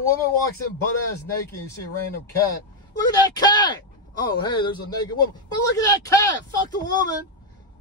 A woman walks in butt ass naked and you see a random cat. Look at that cat! Oh, hey, there's a naked woman. But look at that cat! Fuck the woman!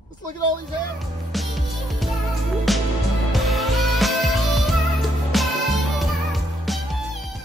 Let's look at all these animals.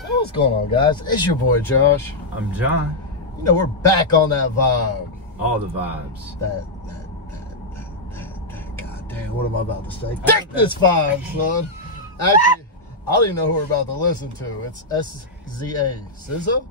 What's going on, guys? It's your boy Josh. I'm John. You know, we're back on that vibe. All the vibes. That, that, that, that, that, that. God damn, what am I about to say? Thickness vibe, son. Actually, I don't even know who we're about to listen to. It's SZA. SZA?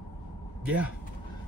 Yeah.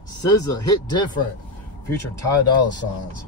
SZA, hit different. Featuring Ty Dolla Signs.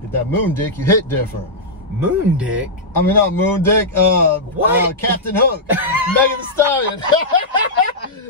Get that moon dick, you hit different. Moon dick. I mean, not moon dick, uh, What? uh Captain Hook. Megan Thee Stallion.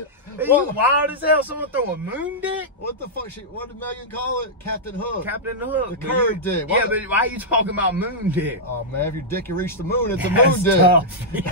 Are you wild as hell? Someone throw a moon dick? what the fuck? She, what did Megan call it? Captain Hook. Captain Hook. The you- dick. Yeah, What? but why are you talking about moon dick? oh man, if your dick can reach the moon, it's a moon dick.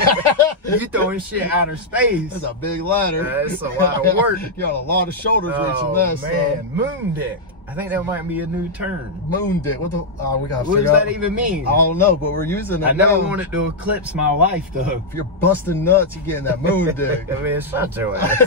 you throwing shit outer space. That's a big ladder. That's a lot of work. you got a lot of shoulders oh, reaching that man, stuff. moon dick. I think that might be a new term. Moon dick. What the? Oh, we got to What does figure that even mean? I don't know, but we're using it. I never now. wanted to eclipse my wife though. If you're busting nuts, you're getting that moon dick. I mean, shut your ass.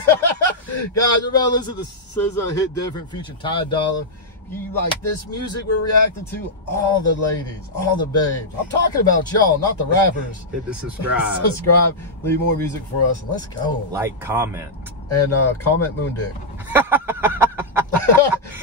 Guys, we're about to listen to SZA Hit Different featuring Ty Dolla. You like this music we're reacting to? All the ladies, all the babes. I'm talking about y'all, not the rappers. Hit the subscribe. Subscribe, leave more music for us, and let's go. like, comment. And uh, comment Moon Dick.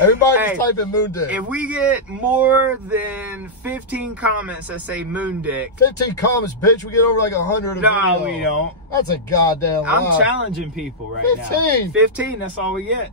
Everybody Hey, just type in Moon Dick. If we get more than 15 comments that say moon dick, 15 comments, bitch. We get over like 100 a no, we don't. That's a goddamn lie. I'm challenging people right 15. now. 15, 15, that's all we get.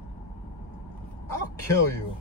I'll kill you.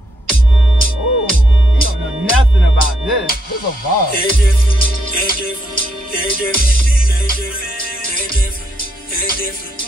Ooh, you don't know nothing about this. There's a vibe. Hit different, hit different, hit different, hit different, hit different.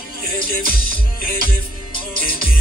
Hit different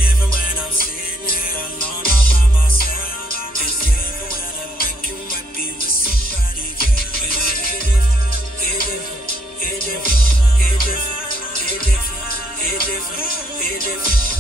hit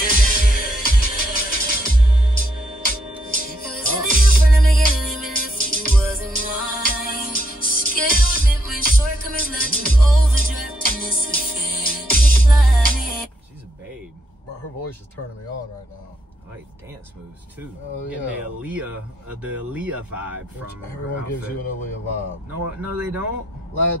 turning me on right now. I like dance moves too. Oh, Getting yeah. the Aaliyah, uh, the Aaliyah vibe Which from her everyone gives you an Aaliyah vibe. No, no, they don't. Lad,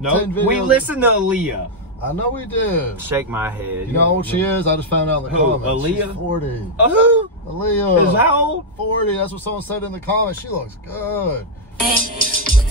No, 10 we listen to Aaliyah. I know we did. Shake my head. You know how old she is? I just found out in the Who, comments. Aaliyah? She's 40. Uh, who? Aaliyah. Is how old? 40. That's what someone said in the comments. She looks good. What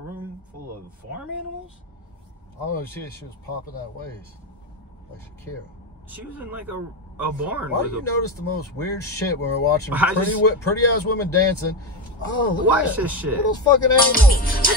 a room full of farm animals? Oh don't. She, she was popping that waist. Like Shakira. She was in like a a barn Why with do you a. notice the most weird shit when we're watching I pretty, just- pretty ass women dancing? Oh, look Watch at that. this shit. Look at those fucking I animals.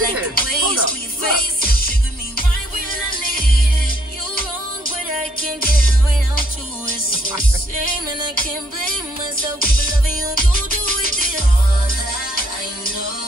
like the way you Hold your face and trigger me right when I need it. You wrong, but I can't get without you. It's a shame and I can't blame myself. Keep loving you, you do it. All that I know is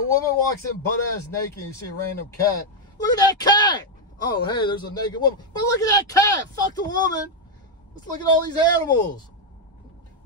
A woman walks in butt ass naked and you see a random cat. Look at that cat! Oh, hey, there's a naked woman. But look at that cat! Fuck the woman! Let's look at all these animals.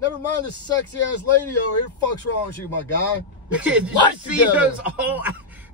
Never mind this sexy ass lady over here. Fuck's wrong with you, my guy? Did you see together. those all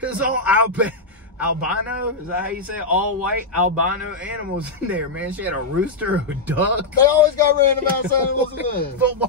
those all albi- albino? Is that how you say it? all white albino animals in there, man? She had a rooster, a duck. They always got random ass animals in there. But why?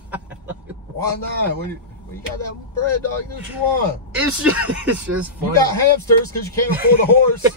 Why not? When you, when you got that bread, dog, do what you want. It's just, it's just funny. You got hamsters because you can't afford a horse.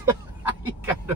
You got a-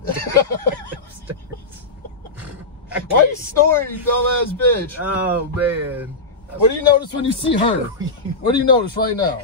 Why you snoring, you dumbass bitch? Oh man. What do you notice when you see her? What do you notice right now?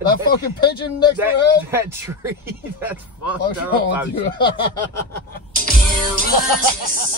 That fucking pigeon next to her That, head? that tree, that's oh, fucked What's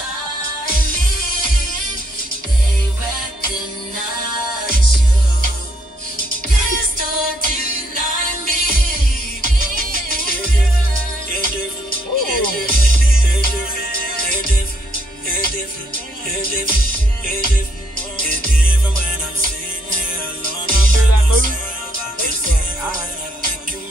up.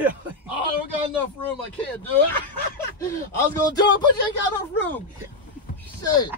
Oh, I don't got enough room. I can't do it. I was gonna do it, but you ain't got enough room. Shit.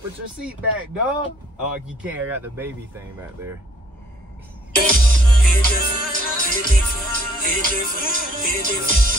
Put your seat back, dog. Oh, you can't. I got the baby thing back there. Still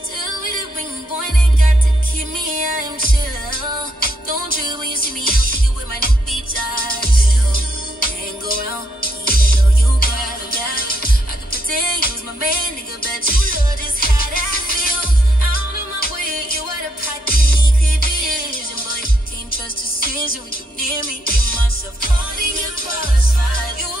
trust when you near me. Get myself caught in your crossfire. You a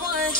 one.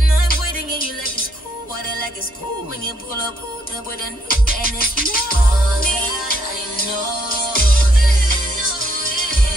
And I'm waiting and you like it's cool. What I like is cool when you pull up, pulled up with a new and it's not all that I know.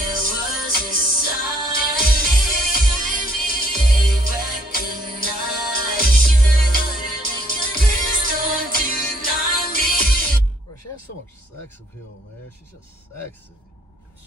It was inside me. They recognize you. Please don't deny me. Bro, she has so much sex appeal, man. She's just sexy.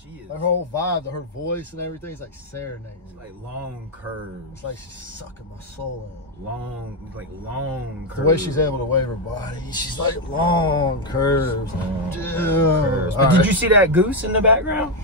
She is Her whole vibe, her voice and everything is like serenading. like long curves. It's like she's sucking my soul long, like long curves. The way she's able to wave her body, she's like long curves. Dude. Curves. All did right. you see that goose in the background?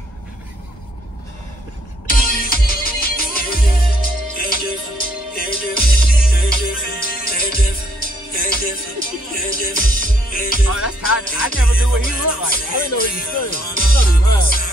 Oh, that's Ty. I never knew what he looked like. I didn't know he could sing. I thought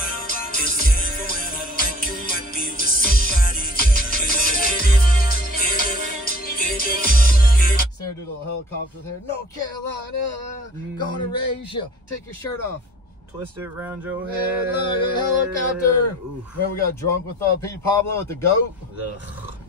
Sarah did a little helicopter with her. North Carolina, gonna raise you. Take your shirt off. Twist it around your Yeah, head. look, a helicopter. Oof. Remember we got drunk with uh, Pete Pablo at the GOAT? Ugh.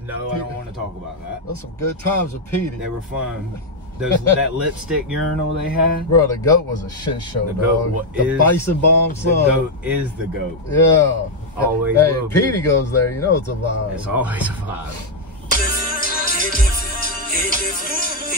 No, I don't want to talk about that. Those some good times with Petey. They were fun. Those, that lipstick urinal they had. Bro, the GOAT was a shit show, The dog. GOAT wa- the is- Bison Bomb The goat is the goat. Yeah. Always Hey, will be. Goes there, you know it's a vibe. It's always a vibe.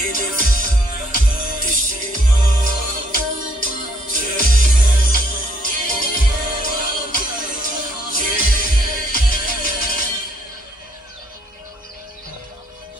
She's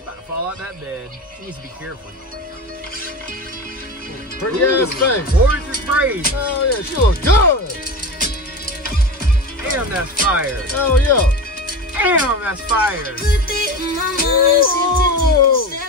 about to fall out that bed. She needs to be careful. Pretty ass face. Gorgeous praise. Oh yeah, she looks good. Damn, that's fire. Oh yeah. Damn, that's fire. Put it in my mind, Oh.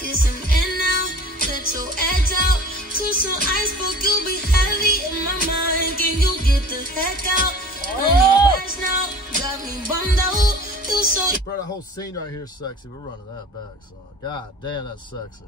Get some in now, let your edge out. To some iceberg, you'll be heavy in my mind. Can you get the heck out? Oh. Now, got me bummed out. You so Bro, that whole scene right here is sexy. We're running that back, son. God damn, that's sexy.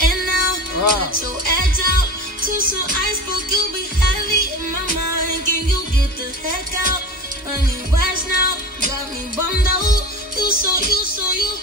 in now, Ah. let your edge out. To some iceberg, you'll be heavy in my mind. Can you get the heck out? Running west now, got me bummed out. You so, you so, you,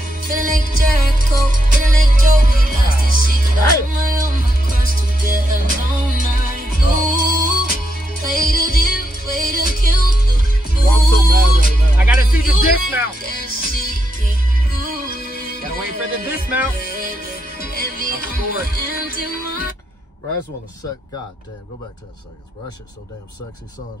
good. For the dismount. I'm on my empty mind. Bro, I just want to sec. God damn, go back 10 seconds, bro. That shit's so damn sexy, son.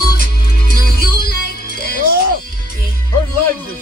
Know you like that Oh! Her legs is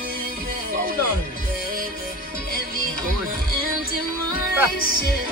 so nice. Heavy on my empty mind. Shit.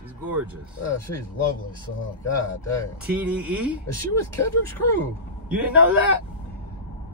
She's gorgeous. gorgeous. Uh, she's lovely, son. God damn. TDE? Is she with Kendrick's crew? You didn't know that?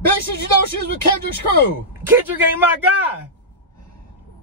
Bitch, did you know she was with Kendrick's crew? Kendrick ain't my guy.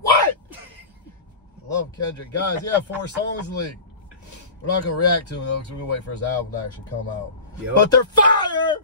What? I love Kendrick. Guys, yeah, four songs leaked. We're not going to react to them, though, because we're going to wait for his album to actually come out. Yup. But they're fire!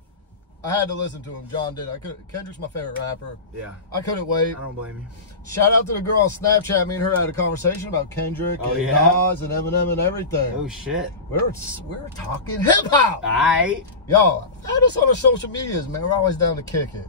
I had to listen to him. John did. I could. Kendrick's my favorite rapper. Yeah, I couldn't wait. I don't blame you. Shout out to the girl on Snapchat. Me and her had a conversation about Kendrick Oh, and yeah? Nas and Eminem and everything. Oh shit. We were we were talking hip hop. Alright. Y'all, add us on our social medias, man. We're always down to kick it.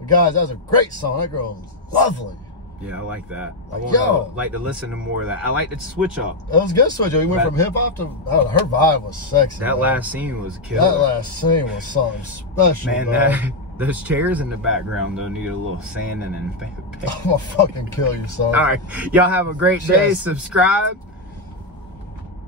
But guys, that was a great song. That girl is lovely. Yeah, I like that. I Like, want yo. to like to listen to more of that. I like to switch up. That was good, Switch. Up. We went That- from hip hop to oh, her vibe was sexy. That man. last scene was killer. that last scene was something special, Man, man. that, those chairs in the background though need a little sanding and. I'm gonna fucking kill you, son. All right, y'all have a great day. Subscribe,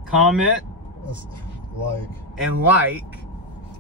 comment, That's like, and like.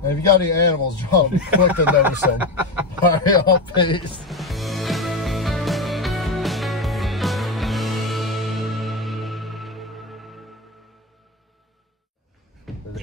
and if you got any animals, John, click the notice them. All right, y'all, peace.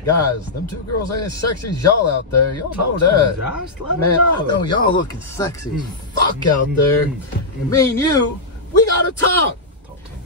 Guys, them two girls ain't as sexy as y'all out there. Y'all know that. Josh, let Man, I know. y'all looking sexy as fuck out there. And me and you, we gotta talk.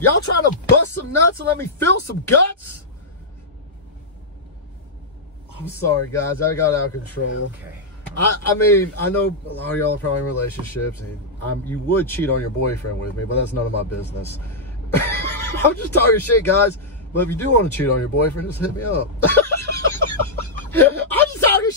Y'all trying to bust some nuts and let me feel some guts? I'm sorry, guys. I got out of control. Okay. I, I mean, I know a lot of y'all are probably in relationships, and um, you would cheat on your boyfriend with me, but that's none of my business. I'm just talking shit, guys. But if you do want to cheat on your boyfriend, just hit me up.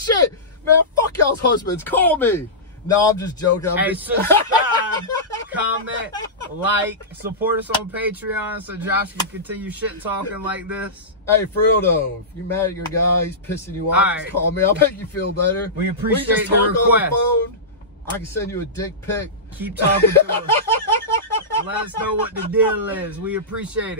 I'm just talking shit, man. Fuck y'all's husbands. Call me. No, I'm just joking. I'm Hey, just- subscribe, comment, like, support us on Patreon so Josh can continue shit talking like this. hey, for real though, if you're mad at your guy, he's pissing you off. All Just call me. I'll make you feel better. We appreciate we just the request. phone. I can send you a dick pic. Keep talking to us. Let us know what the deal is. We appreciate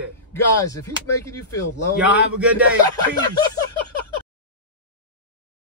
it. Guys, if he's making you feel lonely, Y'all have a good day. Peace.